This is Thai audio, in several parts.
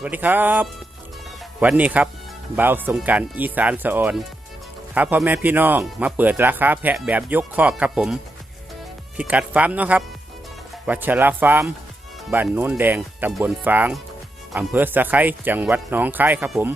สวัสดีครับ วันนี้ครับบ่าวสงการอีสานสะออนครับพ่อแม่พี่น้องมาเปิดราคาแพะแบบยกคอกครับผม พิกัดฟาร์มเนาะครับ วัชราฟาร์มบ้านโน้นแดงตำบลฟางอำเภอสะไคร้จังหวัดหนองคายครับผม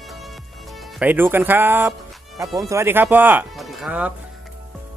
ไปดูกันครับ ครับผมสวัสดีครับพ่อ สวัสดีครับ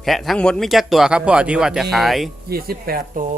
แพะทั้งหมดมีจักตัวครับพ่อที่ว่าจะขายยี่สิบแปดตัว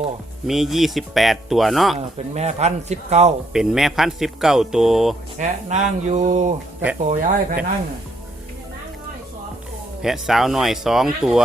มี 28 ตัวเนาะเออเป็นแม่พันธุ์สิบเก้าเป็นแม่พันธุ์สิบเก้าตัว แพะนั่งอยู่จะแพะโตย้ายแพะนั่งน่ะแพะสาวน้อยสองตัว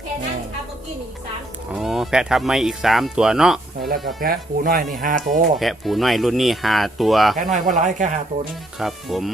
แค่นั้นครับเมื่อกี้นี่อีกสามอ๋อแพะทับไม่อีกสามตัวเนาะเออแล้วก็แพะปูน้อยนี่ห้าตัวแพะผูน้อยรุ่นนี้ห้าตัว แพะน้อยว่าหลายแค่ห้าตัวนี่ครับผม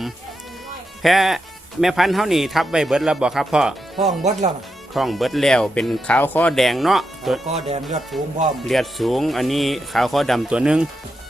น้อยแพะแม่พันธุ์เท่านี้ทับไว้เบิดแล้วบอกครับพ่อท้องเบดแล้วน่ะ คล้องเบิดแล้วเป็นขาวข้อแดงเนาะตัวก็แดงเลือดสูงพร้อมเลือดสูง อันนี้ขาวข้อดำตัวหนึง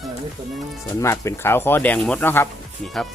เออนี่ตัวหนึงส่วนมากเป็นขาวข้อแดงหมดเนาะครับนี่ครับ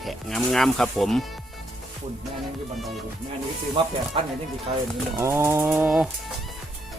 แพะงามๆครับผมปุ่นแม่นี่อยู่บันไดเลยแม่นี่ซื้อมาแปดพันในนี่กี่ใครอันนี้เลยอ๋อ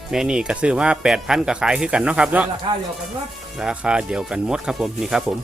แม่นี่ก็ซื้อมาแปดพันก็ขายคือกันเนาะครับเนาะ ราคาเดียวกันว่าราคาเดียวกันหมดครับผมนี่ครับผม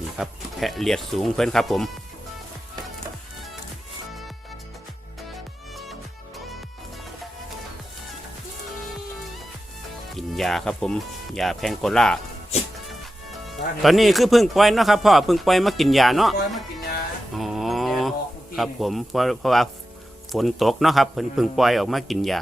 นี่ครับแพะเลียดสูงเพื่อนครับผม กินยาครับผมยาแพงโกล่าตอนนี้คือเพิ่งปล่อยเนาะครับพ่อเพิ่งปล่อยมากินยาเนาะปล่อยมากินยาอ๋อแกะออกทุกทีครับผมเพราะเพราะว่าฝนตกเนาะครับเพิ่นเพิ่งปล่อยออกมากินยา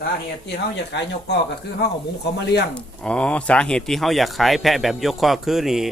สาเหตุที่เขาอยากขายยกข้อก็คือเขาเอาหมูเขามาเลี้ยงอ๋อสาเหตุที่เขาอยากขายแพะแบบยกข้อคือนี่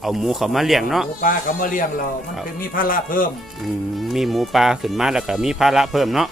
เอาหมูเขามาเลี้ยงเนาะหมูปลาเขามาเลี้ยงเรา มันครับเป็นมีภาระเพิ่มอืมมีหมูปลาขึ้นมาแล้วก็มีภาระเพิ่มเนาะ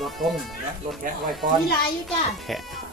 รถตรงและรถแกะไว้ก่อนมีหลายอยู่จ้ะแพะเอา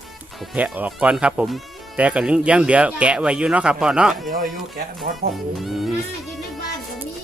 แพะออกก่อนครับ ผม แต่ก็ยังเหลือแกะไว้อยู่เนาะครับพ่อเนาะเดี๋ยวอายุแกะพอดพ่ออืหูมอยู่ในบ้านก็มี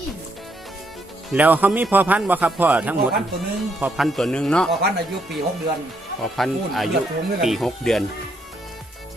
แล้วเขามีพ่อพันธุ์บ่ครับพ่อทั้งหมดพ่อพันธุ์ตัวหนึงพ่อพันธุ์ตัวหนึงเนาะพ่อพันธุ์อายุปีหกเดือนพ่อพันธุ์พูดอายุเลือดสูงด้วยกันปีหกเดือน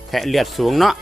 แพะเลือดสูงเนาะ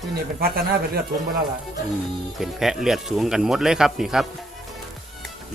ที่นี่เป็นพัฒนาเป็นเลือดสูงไปแล้วล่ะอืมเป็นแพะเลือดสูงกันหมดเลยครับนี่ครับ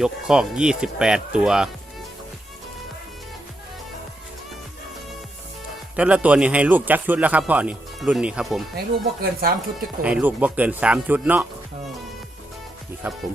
ยกคอก 28 ตัว แต่ละตัวนี่ให้ลูกจักชุดแล้วครับพ่อนี่รุ่นนี้ครับผมให้ลูกบ่เกินสามชุดจักตัวให้ลูกบ่เกิน3ชุดเนาะเออนี่ครับผม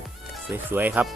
สวยๆครับ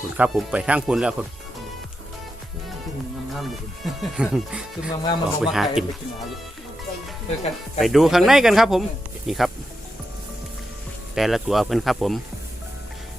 คุณครับผมไปทางคุณแล้วคุณซึ่งงามๆอยู่ซึ่งงามๆมันออกไปหากินไปกินหาอยู่เออกันไปดูข้างในกันครับผม นี่ครับ แต่ละตัวเพิ่นครับผม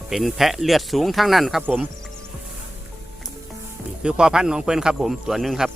เป็นแพะเลือดสูงทั้งนั้นครับผมนี่ คือพ่อพันธุ์ของเพิ่อนครับผมตัวหนึ่งครับ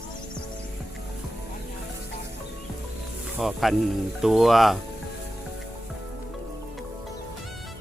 พ่อพันธุ์หนึ่งตัว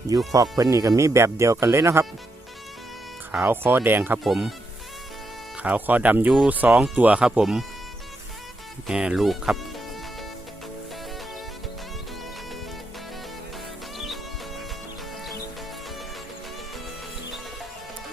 อยู่คอกเพิ่นนี่ก็มีแบบเดียวกันเลยนะครับ ขาวคอแดงครับผม ขาวคอดำอยู่สองตัวครับผมแม่ลูกครับ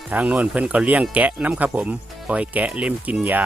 ทางโน้นเพิ่อนก็เลี้ยงแกะน้ำครับผม อยแกะเล่มกินยา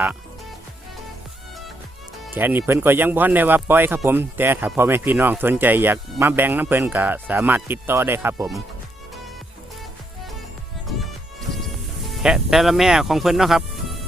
แกะนี่เพิ่นก็ยังบ่ทันได้ว่าปล่อยครับผม แต่ถ้าพ่อแม่พี่น้องสนใจอยากมาแบ่งน้ำเพิ่นก็สามารถติดต่อได้ครับผมแกะแต่ละแม่ของเพิ่นเนาะครับ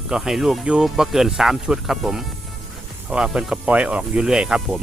ก็ให้ลูกอยู่บ่เกินสามชุดครับผม เพราะว่าเพิ่นก็ปล่อยออกอยู่เรื่อยครับผม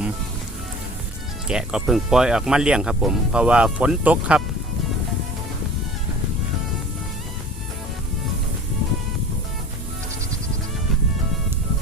แกะก็เพิ่งปล่อยออกมาเลี้ยงครับผม เพราะว่าฝนตกครับ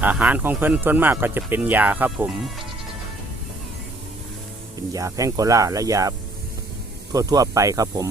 อาหารของเพิ่นส่วนมากก็จะเป็นยาครับผม เป็นยาแพงโกล่าและยาทั่วๆไปครับผม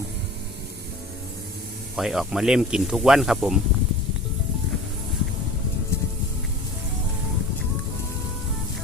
ปล่อยออกมาเล่มกินทุกวันครับผม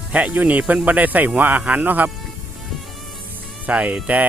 แพะยูนี่เพิ่นบ่ได้ใส่หัวอาหารเนาะครับ ใส่แต่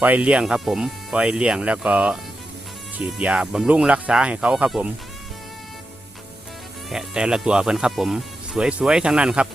ปล่อยเลี้ยงครับผม ปล่อยเลี้ยงแล้วก็ฉีดยาบำรุงรักษาให้เขาครับผม แพะแต่ละตัวเพิ่นครับผมสวยๆทั้งนั้นครับ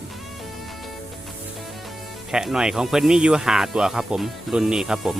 แพะหน่อยของเพิ่นมีอยู่หาตัวครับผมรุ่นนี้ครับผม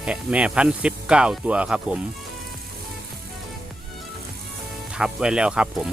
แพะแม่พันสิบเก้าตัวครับผม ทับไว้แล้วครับผม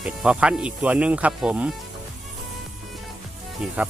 เป็ดพอพันอีกตัวหนึ่งครับผม นี่ครับ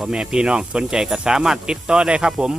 พ่อแม่พี่น้องสนใจก็สามารถติดต่อได้ครับผม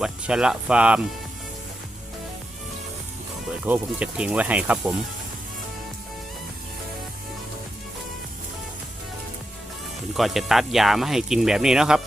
วัชระฟาร์ม เบอร์โทรผมจะทิ้งไว้ให้ครับผมผมก็จะตัดยามาให้กินแบบนี้นะครับ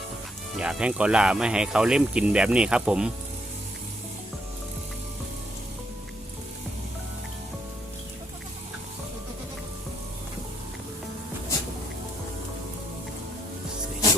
ยาแพงกอลาไม่ให้เขาเล่มกินแบบนี้ครับผม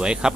วยๆครับ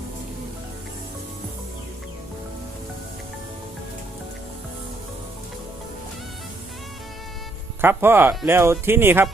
ครับพ่อแล้วที่นี่ครับ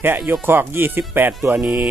แพะยกคอก 28 ตัวนี้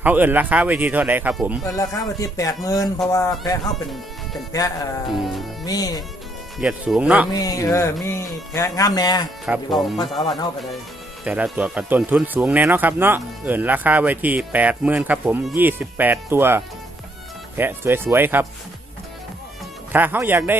เขาเอิ่นราคาไว้ที่เท่าไหร่ครับผมเปิดราคาไว้ที่แปดหมื่นเพราะว่าแพะเขาเป็นเป็นแพะเอ่ออมมีเลียดสูงเนาะมีเออมีแพะงามแน่ครับที่เว้าผมภาษาบ้านเขาก็ได้แต่ละตัวกับต้นทุนสูงแน่เนาะครับเนาะเอิ่นราคาไว้ที่80,000ครับผม28ตัว แพะสวยๆครับ ถ้าเขาอยากได้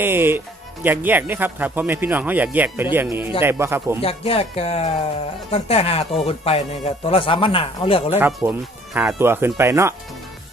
อยากแยกได้ครับถ้าพ่อแม่พี่น้องเขาอยากแยกไปเลี้ยงนี่ได้บ่ครับผมอยากแยกเอ่อตั้งแต่หาโตวขึ้นไปนี่ก็ตัวละสามพันหาเอาเลือกเอาเลยครับ ผมหาตัวขึ้นไปเนาะ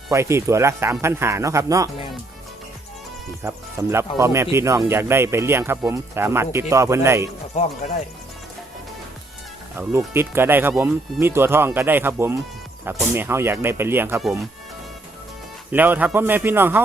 ไว้ที่ตัวละ3,000หาเนาะครับเนาะแมนนี่ครับสำหรับเอาพ่อแม่ลูกติดพี่น้องอยากได้ไปเลี้ยงครับ ผมสามารถติดต่อเพิ่นได้เอาฟ้องก็ได้ เอาลูกติดก็ได้ครับผม มีตัวทองก็ได้ครับผมถ้าพ่อแม่เขาอยากได้ไปเลี้ยงครับผม แล้วถ้าพ่อแม่พี่น้องเขา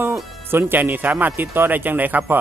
สนใจนี่สามารถติดต่อได้จังไดครับพ่อ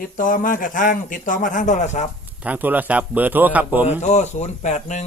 ติดต่อมากระทั่งติดต่อมาทางโทรศัพท์ทางโทรศัพท์เบอร์โทรครับผมเออโทรศูนย์แปดหนึ่ง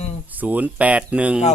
081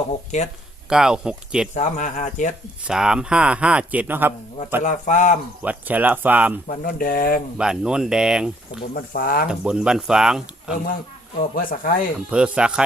เก้าหกเจ็ด967 สามห้าห้าเจ็ด3557เนาะครับ วัชราฟาร์มวัชระฟาร์มบ้านโนนแดงบ้านโน้นแดงตำบลบ้านฟางตำบลบ้านฝางเออเมืองเอออำเภอสะไคร้อำเภอสาไคร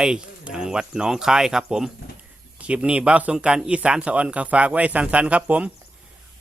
จังหวัดหนองคายครับผม คลิปนี้เบ้าสงกรารอีสานสะออนก็ฝากไว้สั้นๆครับผม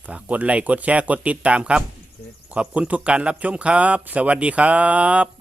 ฝากกดไลค์กดแชร์กดติดตามครับ ขอบคุณทุกการรับชมครับ สวัสดีครับ